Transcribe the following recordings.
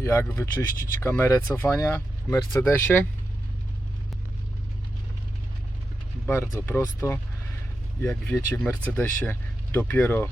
jak wyczyścić kamerę cofania w Mercedesie. Bardzo prosto. Jak wiecie, w Mercedesie dopiero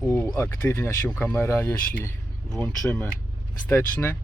uaktywnia się kamera, jeśli włączymy wsteczny.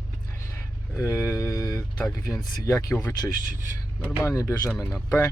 Yy, tak więc, jak ją wyczyścić? Normalnie bierzemy na P,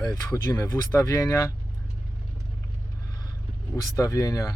E, wchodzimy w ustawienia. Ustawienia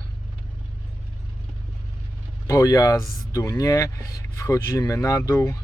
pojazdu nie. Wchodzimy na dół.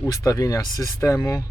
Ustawienia systemu.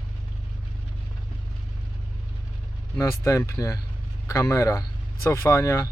Następnie kamera cofania.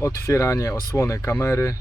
Otwieranie osłony kamery.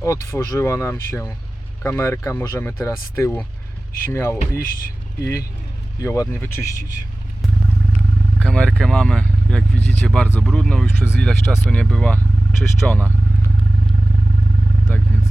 Otworzyła nam się kamerka. Możemy teraz z tyłu śmiało iść i ją ładnie wyczyścić. Kamerkę mamy, jak widzicie, bardzo brudną, już przez czasu nie była czyszczona. Tak więc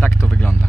tak to wygląda.